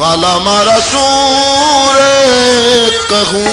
वाला मारा सूर कहूँ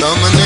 तमने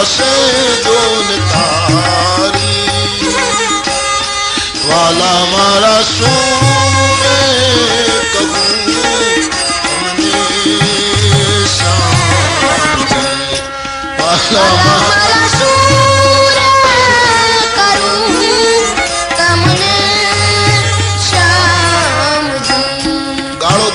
આપે દોન તારી વાલા મારા શું કહું વાલા મારા શું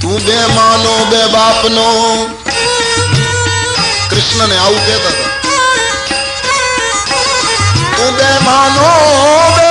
તું બે માનો બે બાપનો कृष्ण ने आऊ कहता था બે માનો બે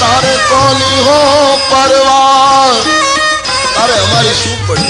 तारे તારે हो परवार अरे हमारी सूप पड़ी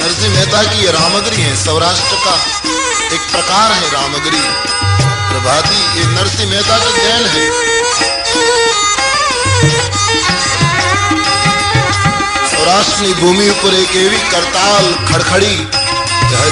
नरसिंह मेहता की यह रामगरी है सौराष्ट्र का एक प्रकार है रामगरी प्रभाती ये नरसिंह मेहता का जैन है સૌરાષ્ટ્રની ભૂમિ ઉપર એક એવી કરતાલ ખડખડી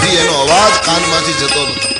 હજી એનો અવાજ કાનમાંથી જતો નથી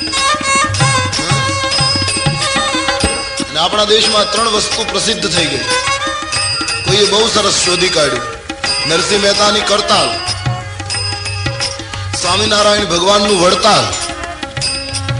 અને આપણા દેશમાં ત્રણ વસ્તુ પ્રસિદ્ધ થઈ ગઈ કોઈએ બહુ સરસ શોધી કાઢ્યું નરસિંહ મહેતાની કરતાલ સ્વામિનારાયણ ભગવાનનું વડતાલ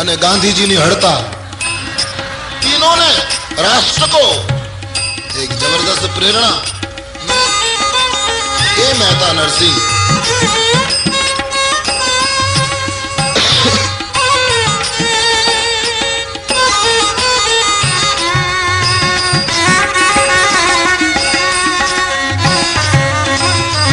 અને ગાંધીજીની હડતાલ તીનોને રાષ્ટ્ર કો એક જબરદસ્ત પ્રેરણા मेहता नरसिंह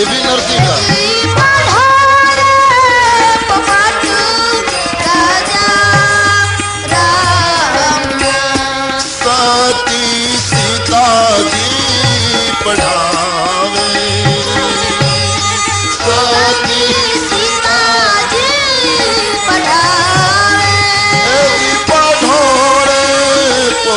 Divino Ortiga.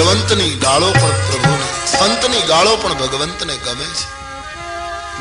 ભગવંતની ગાળો પણ પ્રભુને સંતની ગાળો પણ ભગવંતને ગમે છે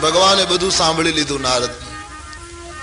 ભગવાને બધું સાંભળી લીધું નારદ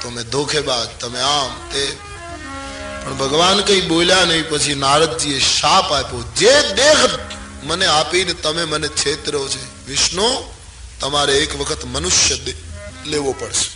તમે ધોખેબાજ તમે આમ તે પણ ભગવાન કઈ બોલ્યા નહીં પછી નારદજીએ શાપ આપ્યો જે દેહ મને આપીને તમે મને છેતરો છે વિષ્ણુ તમારે એક વખત મનુષ્ય લેવો પડશે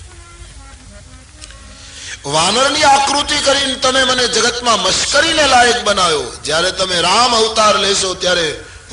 વાનરની આકૃતિ કરીને તમે મને જગતમાં મશ્કરીને લાયક બનાવ્યો જ્યારે તમે રામ અવતાર લેશો ત્યારે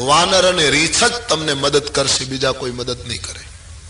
વાનર અને રીછ જ તમને મદદ કરશે બીજા કોઈ મદદ નહીં કરે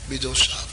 બીજો શાપ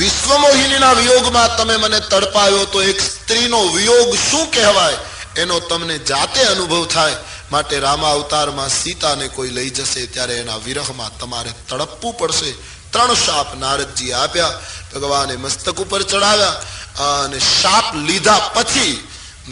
વિશ્વમોહિનીના વિયોગમાં તમે મને તડપાયો તો એક સ્ત્રીનો વિયોગ શું કહેવાય એનો તમને જાતે અનુભવ થાય માટે રામા અવતારમાં સીતાને કોઈ લઈ જશે ત્યારે એના વિરહમાં તમારે તડપવું પડશે ત્રણ શાપ નારદજી આપ્યા ભગવાને મસ્તક ઉપર ચડાવ્યા અને શાપ લીધા પછી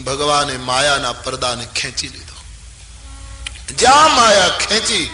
ભગવાન એ માયાના પડદાને ખેંચી લીધો જા માયા ખેંચી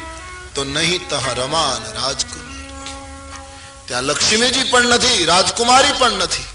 તો નહીં તહ રમન રાજકુમારી ત્યાં લક્ષ્મીજી પણ ન હતી રાજકુમારી પણ ન હતી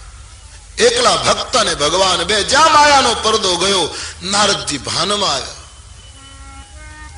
એકલા ભક્તને ભગવાન બે જા માયાનો પડદો ગયો નારદજી ભાનમાં આવ્યા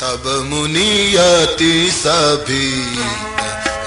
તબ મુનિયતી સાભી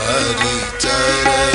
હરિ તર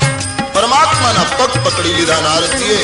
परमात्मा ना पग पकड़ी लीधा नारतीय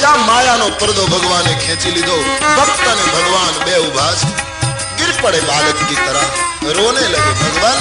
जा माया नो पर्दो भगवान खेची लीधो भक्त ने भगवान बे उभा गिर पड़े बालक की तरह रोने लगे भगवान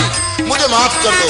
मुझे माफ कर दो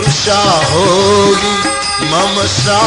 मृषा होगी ममसा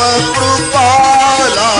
पर कृपाला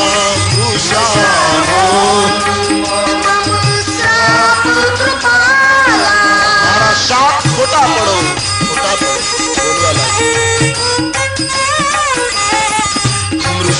मृषा हो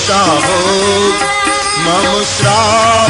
चाहो मम श्राप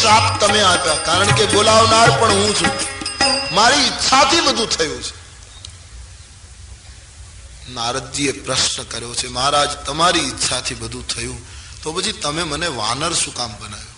શ્રાપ તમે આપ્યા કારણ કે બોલાવનાર પણ હું છું મારી ઈચ્છાથી બધું થયું છે નારદજીએ પ્રશ્ન કર્યો છે મહારાજ તમારી ઈચ્છાથી બધું થયું તો પછી તમે મને વાનર શું કામ બનાવ્યો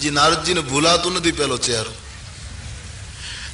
હજી નારદજીને ભૂલાતું નથી પેલો ચહેરો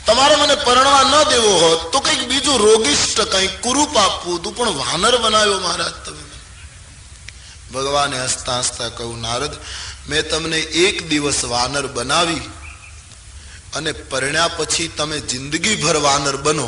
તમારે મને પરણવા ન દેવો હોત તો કંઈક બીજું રોગિષ્ટ કંઈક કુરૂપ આપવું હતું પણ વાનર બનાવ્યો મહારાજ તમે ભગવાને હસતા હસતા કહ્યું નારદ મેં તમને એક દિવસ વાનર બનાવી અને પરણ્યા પછી તમે જિંદગીભર વાનર બનો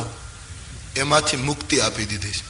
એમાંથી મુક્તિ આપી દીધી છે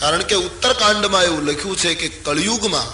કારણ કે ઉત્તરકાંડમાં એવું લખ્યું છે કે કળયુગમાં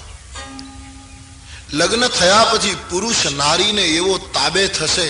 લગ્ન થયા પછી પુરુષ નારીને એવો તાબે થશે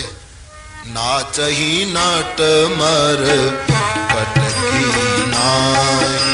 નાચહી ચહી નાટ મર કટકી ના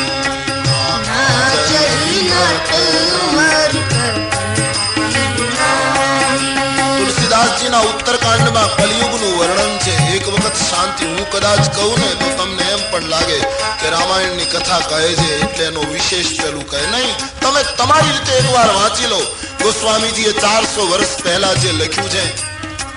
ま कलयुगनु वर्णन छे एक वक्त शांति मुंह कदाच कहू ने तो तुमने एम पण लागे के रामायण नी कथा कहे जे એટલેનો વિશેષ पहलू कहे नहीं તમે તમારી રીતે એકવાર વાંચી લો गोस्वामी जी ये 400 વર્ષ પહેલા જે લખ્યું છે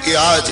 કે આજ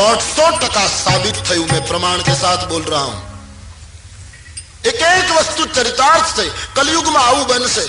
150% સાબિત થઈયું મેં પ્રમાણ કે સાથ બોલ રહા હું એક એક વસ્તુ ચરિતાર્થ થઈ કળિયુગ માં આવું બનશે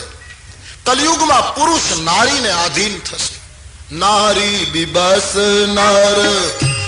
કળિયુગ માં પુરુષ નારી ને આધીન થશે नारी बिबस नर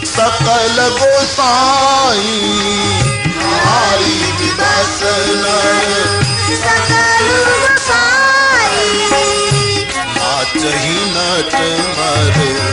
सकल गोसाई नारी बिबस नर सकल गोसाई नाच ही नट मर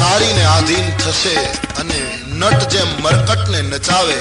नारी ने आधीन થશે નટ જેમ મરકટને નચાવે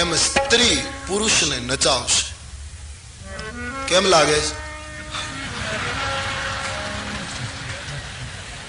એમ સ્ત્રી પુરુષને નચાવશે કેમ લાગે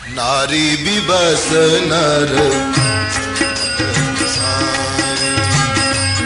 છે नारी भी बस नर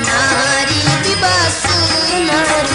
नारी भी बस नर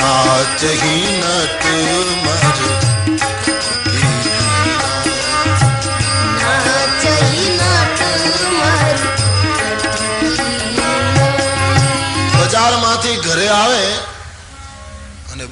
नाच ही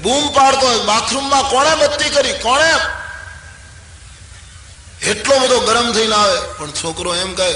બૂમ પાડતો હોય બાથરૂમમાં કોણે બત્તી કરી કોણે એટલો બધો ગરમ થઈને આવે પણ છોકરો એમ કહે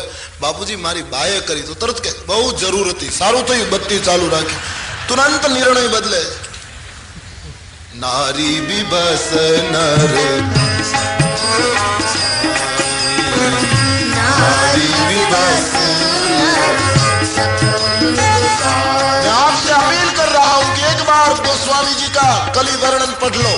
બાપુજી મારી બાએ કરી તો તરત કે બહુ જરૂર હતી સારું થયું બત્તી ચાલુ રાખી તુરંત નિર્ણય બદલે નારી બી બસ નર ठाकुर जी का कली वर्णन पढ़ लो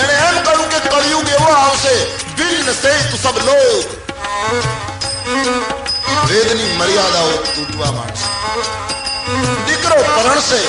एने एम करूं के कलयुग एवं आवशे विघ्न से तू सब लोग वेदनी मर्यादा हो तूटवा मांस दिकरो परण से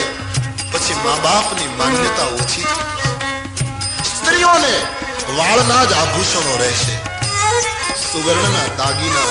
पछि मां बाप नी मान्यता ओछी स्त्रियों ने वाल ना जा आभूषण हो रहे से सुवर्ण ना दागीना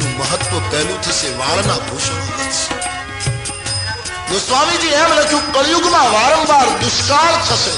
नु महत्व पहलू थे से वाल ना आभूषण ગુ સ્વામીજી એમ લખ્યું કળયુગમાં વારંવાર દુષ્કાળ છસે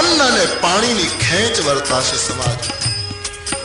અન્ન ને પાણી ની ખેંચ વર્તાશે સમાજ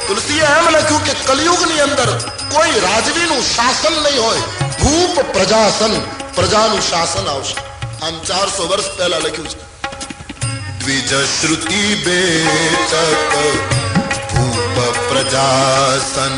તુલસી એમ લખ્યું કે કળયુગ ની અંદર કોઈ રાજવી નું શાસન નહીં હોય ભૂપ પ્રજાસન પ્રજા નું શાસન આવશે આમ ચાર સવર્સ્થ્યલા લખ્યું છે વિજ શ્રુતિ બેતક ભૂપ પ્રજાસન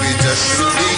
વિજસ્તિ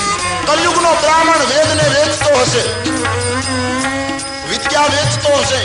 કળયુગનો બ્રાહ્મણ વેદને વેચતો હશે જગ્યા વેચતો હશે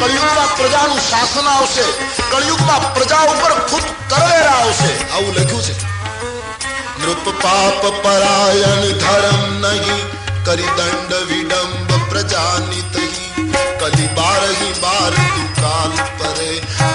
કળિયુગમાં પ્રજાનું શાસન આવશે કળિયુગમાં પ્રજા ઉપર ખુદ કરવેરા આવશે આવું લખ્યું છે નૃપ પાપ પરાયણ ધર્મ નહીં કરી દંડ વિડંબ પ્રજાની તહી કલી બાર હી બાર દુકાલ પરે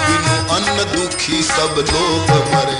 બિનુ અન્ન દુખી સબ લોક મરે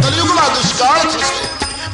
કલયુગમાં દુષ્કાળ થશે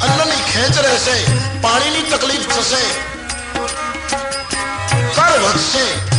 અન્નની ખેંચ રહેશે પાણીની તકલીફ થશે કર વધશે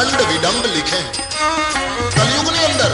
दंड विडंब लिखे कलयुग ने अंदर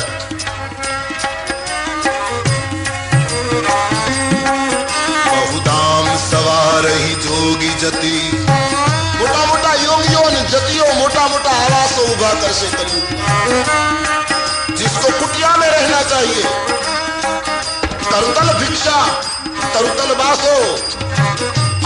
बहुदाम सवार ही जोगी जति मोटा मोटा योगियों ने जतियों मोटा मोटा आवासों उगा कर से कलयुग जिसको कुटिया में रहना चाहिए तरुतल भिक्षा तरुतल बासो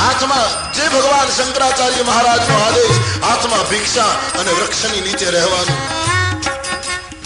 आत्मा जे भगवान शंकराचार्य महाराज नो आदेश आत्मा भिक्षा अने नीचे रहू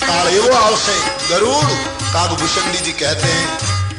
काल एवो आरूर जी कहते हैं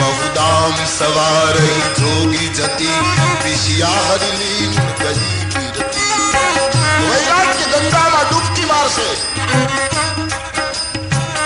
बहुदाम सवार जोगी जती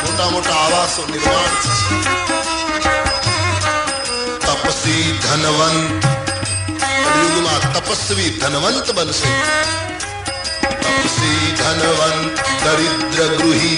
मोटा मोटा आवास निर्माण तपसी धनवंत युवा तपस्वी धनवंत बन से तपस्वी धनवंत दरिद्र गृही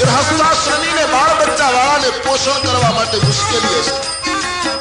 गृहस्थाश्रमी ने बाल बच्चा वाला ने पोषण करवा माटे मुश्किल है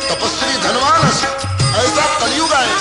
तपस्वी धनवान है ऐसा कलयुग आए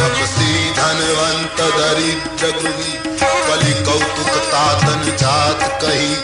तपस्वी धनवंत दरिद्र गृही कलि कौतुक तातन जात कही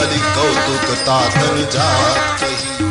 कलि कौतुक तातन जात कही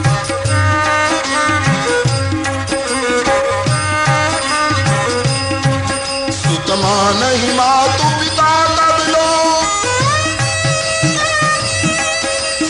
समान हाँ ही मां तू पिता तब लो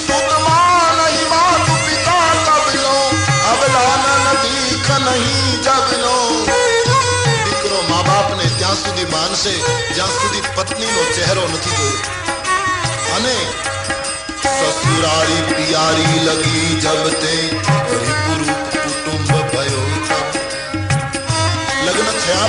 समान ही मां तू पिता तब लो अब लालन दीख नहीं जब लो दिक्रो मां बाप ने त्या सुधी मान से जहां सुधी पत्नी नो चेहरो नहीं जो अने ससुरारी प्यारी लगी जब ते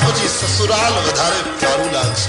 તો પછી સસુરાલ વધારે સારું લાગશે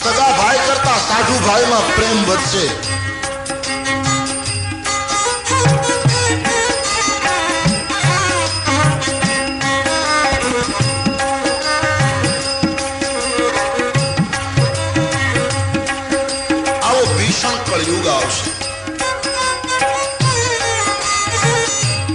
સગા ભાઈ કરતા સાધુ ભાઈમાં પ્રેમ વધશે